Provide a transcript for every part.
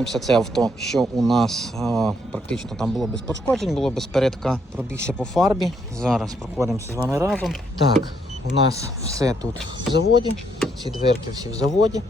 Дивимося це авто, що у нас а, практично там було без пошкоджень, було без передка. Пробігся по фарбі. Зараз проходимося з вами разом. Так, у нас все тут в заводі. Ці дверки всі в заводі.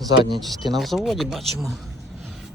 Задня частина в заводі. Бачимо.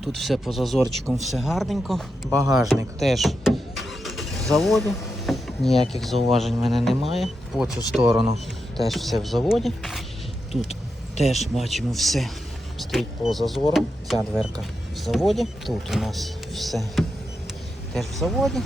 Тут все по зазорчикам, все гарненько. Багажник теж в заводі. Ніяких зауважень в мене немає. По цю сторону теж все в заводі. Тут теж бачимо все стоїть по зазору. Ця дверка в заводі. Тут у нас все теж в заводі.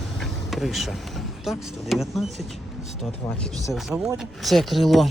Криша. Так, 119, 120, все в заводі. Це крило,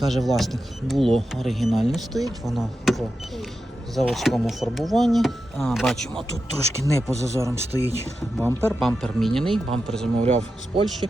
каже власник, було оригінально стоїть, воно в заводському фарбуванні. А, бачимо, тут трошки не по зазорам стоїть бампер. Бампер міняний, бампер замовляв з Польщі,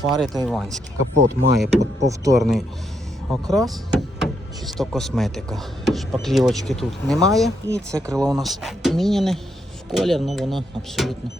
фари тайванські. Капот має повторний окрас, чисто косметика. Шпаклівочки тут немає. І це крило у нас міняне в колір, але воно абсолютно,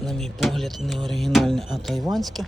на мій погляд, не оригінальне, а тайванське.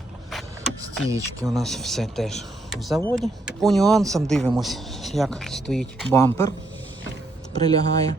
Стієчки у нас все теж в заводі. По нюансам дивимось, як стоїть бампер, прилягає.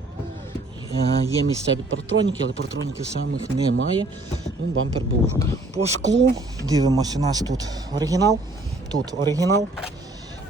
Е, Є місця під партроніки, але партроніків самих немає. Ну, бампер бурка. По склу дивимося, у нас тут оригінал, тут оригінал.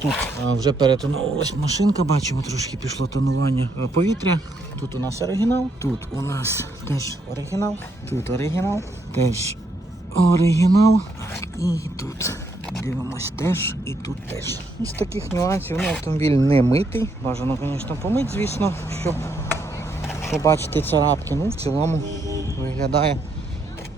Тут вже перетоновувалась машинка, бачимо, трошки пішло тонування повітря. Тут у нас оригінал, тут у нас теж оригінал, тут оригінал, теж оригінал. І тут дивимось теж, і тут теж. Із таких нюансів ну, автомобіль не митий. Бажано, звісно, помить, звісно, щоб побачити царапки. Ну, в цілому виглядає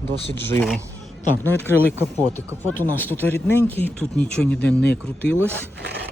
досить живо. Так, ну відкрили капоти. Капот у нас тут рідненький, тут нічого ніде не крутилось.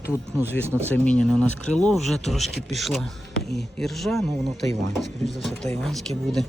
Тут, ну звісно, це міняне у нас крило, вже трошки пішла і іржа, ну воно тайвань. Скоріше за все, тайванське буде.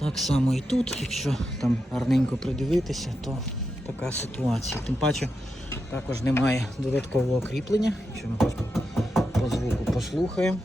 Так само і тут, якщо там гарненько придивитися, то така ситуація. Тим паче також немає додаткового кріплення. Якщо ми просто по звуку послухаємо.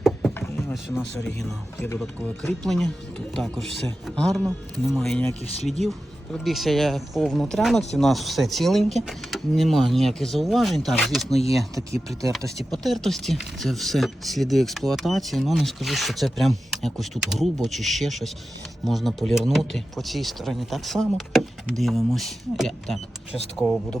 І ось у нас оригінал. Є додаткове кріплення. Тут також все гарно, немає ніяких слідів. Пробігся я по внутряночці, у нас все ціленьке, немає ніяких зауважень. Так, звісно, є такі притертості, потертості. Це все сліди експлуатації, але не скажу, що це прям якось тут грубо чи ще щось можна полірнути. По цій стороні так само. Дивимось. Ну, Я так частково буду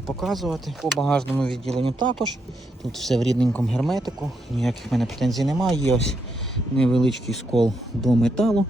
показувати. По багажному відділенню також. Тут все в рідненькому герметику, ніяких в мене претензій немає. Є ось невеличкий скол до металу.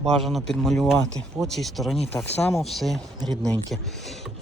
Бажано підмалювати. По цій стороні так само все рідненьке.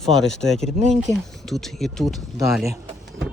Фари стоять рідненькі, тут і тут далі.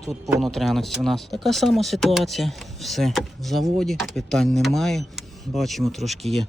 Тут по внутряності у нас така сама ситуація. Все в заводі, питань немає. Бачимо, трошки є.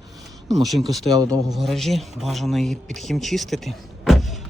Ну, Машинка стояла довго в гаражі, бажано її підхімчистити.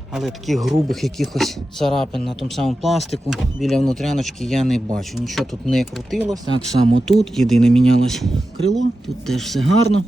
Але таких грубих якихось царапин на тому самому пластику біля внутряночки я не бачу. Нічого тут не крутилось. Так само тут. Єдине мінялось крило. Тут теж все гарно.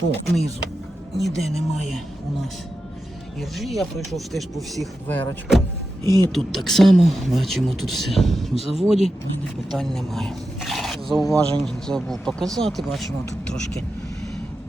По низу ніде немає у нас іржі. Я пройшов теж по всіх дверочках. І тут так само бачимо, тут все в заводі. У мене питань немає. Зауважень забув показати. Бачимо тут трошки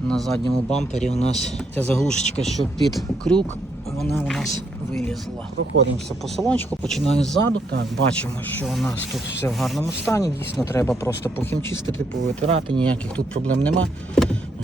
на задньому бампері у нас ця заглушечка, що під крюк, вона у нас вилізла. Проходимося по салончику, починаю ззаду. Так, бачимо, що у нас тут все в гарному стані. Дійсно, треба просто похімчистити, повитирати, ніяких тут проблем нема.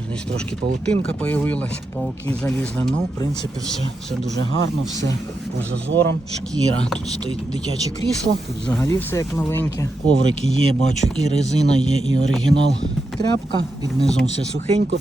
Десь трошки паутинка появилась, пауки залізли. Ну, в принципі, все, все дуже гарно, все по зазорам. Шкіра. Тут стоїть дитяче крісло, тут взагалі все як новеньке. Коврики є, бачу, і резина є, і оригінал. Тряпка, під низом все сухенько,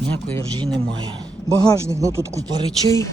ніякої ржі немає. Багажник, ну тут купа речей.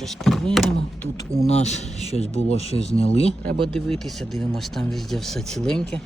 Щось підвинемо. Тут у нас щось було, щось зняли. Треба дивитися, дивимось, там везде все ціленьке.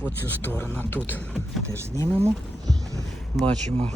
По цю сторону тут теж знімемо. Бачимо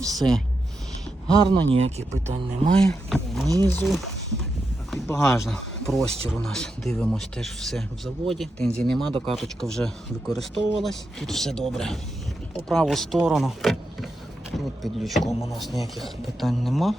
все гарно, ніяких питань немає. Внизу. І багажна. Простір у нас дивимось теж все в заводі. Тензій нема, докаточка вже використовувалась. Тут все добре. По праву сторону. Тут під лючком у нас ніяких питань нема.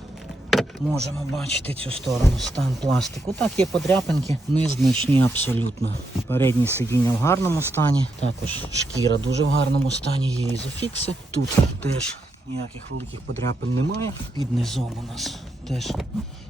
Можемо бачити цю сторону, стан пластику. Так, є подряпинки, незначні абсолютно. Передні сидіння в гарному стані, також шкіра дуже в гарному стані, є ізофікси. Тут теж ніяких великих подряпин немає. Під низом у нас теж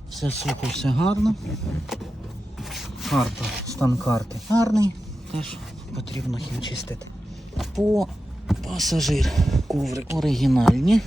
все сухо, все гарно. Карта, стан карти гарний, теж потрібно хімчистити. По пасажир. коврики оригінальні.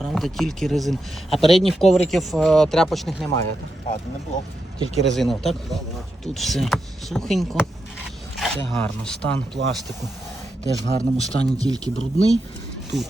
Правда, тільки резин. А передніх ковриків е, тряпочних немає, так? А, не було. Тільки резинов, так? Да. Тут все сухенько, все гарно. Стан пластику теж в гарному стані, тільки брудний. Тут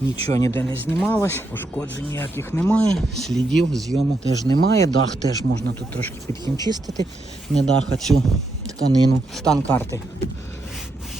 нічого ніде не знімалось, пошкоджень ніяких немає, слідів зйому теж немає. Дах теж можна тут трошки підхімчистити, не дах, а цю тканину. Стан карти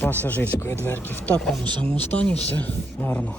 пасажирської дверки. В такому самому стані все гарно.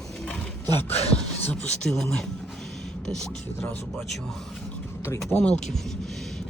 Так, запустили ми. Десь відразу бачимо три помилки.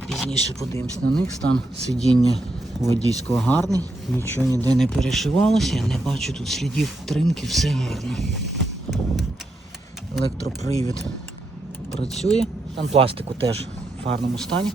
Пізніше подивимось на них. Стан сидіння водійського гарний. Нічого ніде не перешивалося. Я не бачу тут слідів тринки, все гарно. Електропривід працює. Стан пластику теж в гарному стані.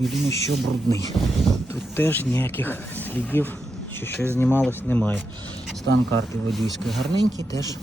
Єдине, що брудний. Тут теж ніяких слідів, що щось знімалось, немає. Стан карти водійської гарненький, теж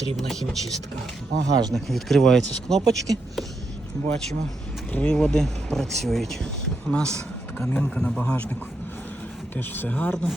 потрібна хімчистка. Багажник відкривається з кнопочки. Бачимо, приводи працюють. У нас тканинка на багажнику. Теж все гарно.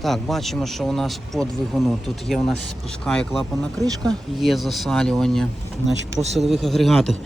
Так, бачимо, що у нас по двигуну тут є у нас спускає клапанна кришка, є засалювання. Значить, по силових агрегатах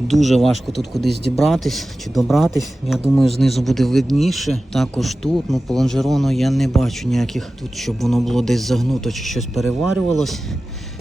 дуже важко тут кудись дібратись чи добратись. Я думаю, знизу буде видніше. Також тут, ну по лонжерону я не бачу ніяких тут, щоб воно було десь загнуто чи щось переварювалось.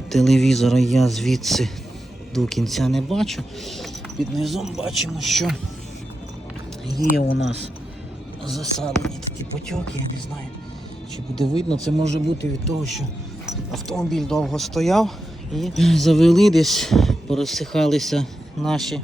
Телевізора я звідси до кінця не бачу. Під низом бачимо, що є у нас засадені такі потьоки, я не знаю, чи буде видно. Це може бути від того, що автомобіль довго стояв і завели десь, порозсихалися наші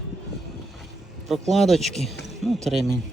прокладочки. Ну, ремінь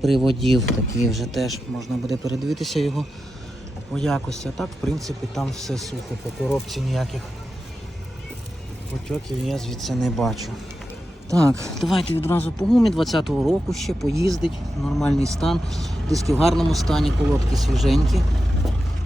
приводів такий вже теж можна буде передивитися його по якості. А так, в принципі, там все сухо, по коробці ніяких потьоків я звідси не бачу. Так, давайте відразу по гумі 20-го року ще поїздить, нормальний стан. Диски в гарному стані, колодки свіженькі.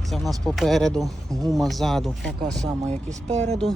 Це в нас попереду, гума ззаду, така сама, як і спереду.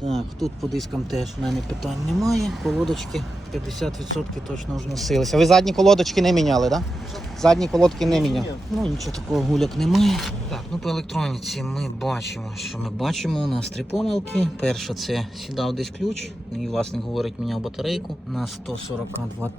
Так, тут по дискам теж в мене питань немає. Колодочки 50% точно вже носилися. Ви задні колодочки не міняли, так? Да? Задні колодки не міняли. Ну нічого такого гуляк немає. Так, ну по електроніці ми бачимо, що ми бачимо. У нас три помилки. Перша це сідав десь ключ, і власник говорить, міняв батарейку на 142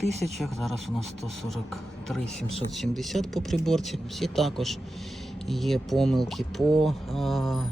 тисячах. Зараз у нас 143 770 по приборці. Всі також є помилки по а,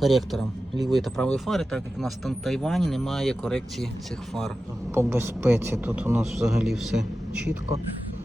коректорам лівої та правої фари, так як у нас там в Тайвані немає корекції цих фар. По безпеці тут у нас взагалі все чітко.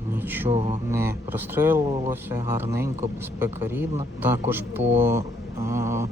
Нічого не прострелювалося, гарненько, безпека рідна. Також по е,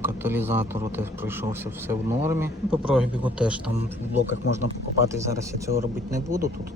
каталізатору теж пройшовся все в нормі. По пробігу теж там в блоках можна покопати. Зараз я цього робити не буду. Тут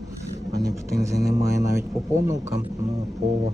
в мене претензій немає навіть по помилкам. Ну, по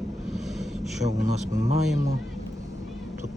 що у нас ми маємо?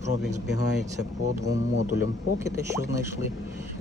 Пробіг збігається по двом модулям поки те, що знайшли.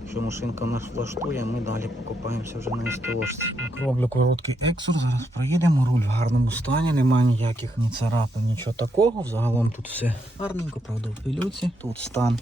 Якщо машинка нас влаштує, ми далі покопаємося вже на СТОшці. Роблю короткий ексур, зараз проїдемо. Руль в гарному стані, немає ніяких ні царапин, нічого такого. Взагалом тут все гарненько, правда, в пилюці. Тут стан.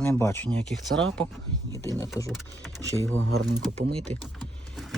Не бачу ніяких царапок. Єдине кажу, що його гарненько помити.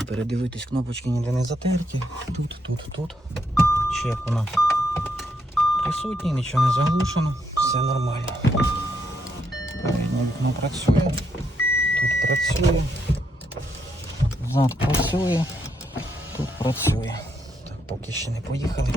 І передивитись, кнопочки ніде не затерті. Тут, тут, тут. Чек у нас присутній, нічого не заглушено, все нормально. Переднє вікно працює, тут працює, зад працює, тут працює. Так, поки ще не поїхали.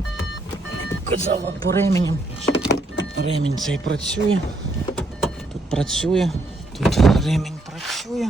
Не показав вам по ременям. Ремінь цей працює, тут працює, тут ремінь працює.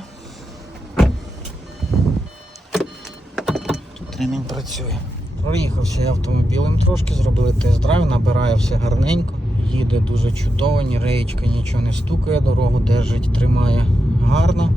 Тут ремінь працює. Проїхався я автомобілем трошки, зробили тест-драйв, набирає все гарненько. Їде дуже чудово, ні реєчка нічого не стукає, дорогу держить, тримає гарно.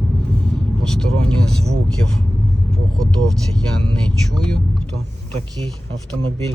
Посторонніх звуків по ходовці я не чую. То такий автомобіль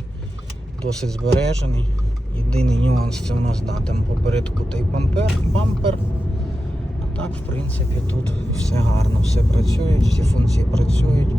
досить збережений. Єдиний нюанс це у нас да, там попередку той бампер, бампер. А так, в принципі, тут все гарно, все працює, всі функції працюють.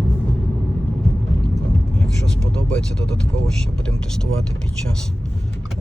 Якщо сподобається, додатково ще будемо тестувати під час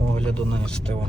огляду на СТО.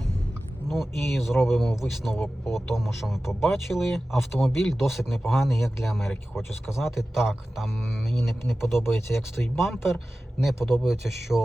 Ну і зробимо висновок по тому, що ми побачили. Автомобіль досить непоганий, як для Америки, хочу сказати. Так, там мені не, не подобається, як стоїть бампер. Не подобається, що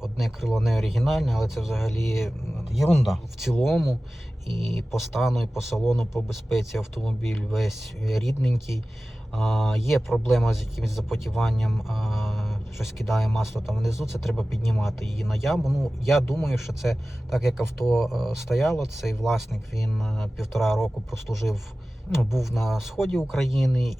одне крило не оригінальне, але це взагалі єрунда в цілому. І по стану, і по салону, по безпеці автомобіль весь рідненький. А, є проблема з якимось запотіванням, а, щось кидає масло там внизу, це треба піднімати її на яму. Ну, я думаю, що це так як авто е, стояло, цей власник він е, півтора року прослужив. Ну, був на сході України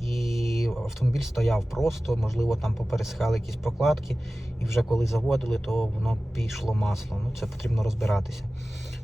і автомобіль стояв просто, можливо, там попересихали якісь прокладки, і вже коли заводили, то воно пішло масло. Ну, це потрібно розбиратися.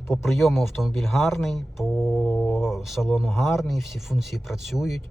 По прийому автомобіль гарний, по салону гарний, всі функції працюють.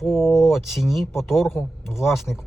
По ціні, по торгу, власник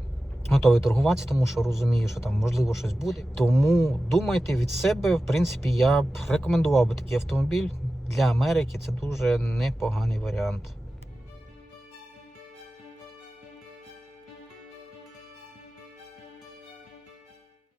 готовий торгуватися, тому що розумію, що там можливо щось буде. Тому думайте від себе. В принципі, я б рекомендував би такий автомобіль для Америки. Це дуже непоганий варіант.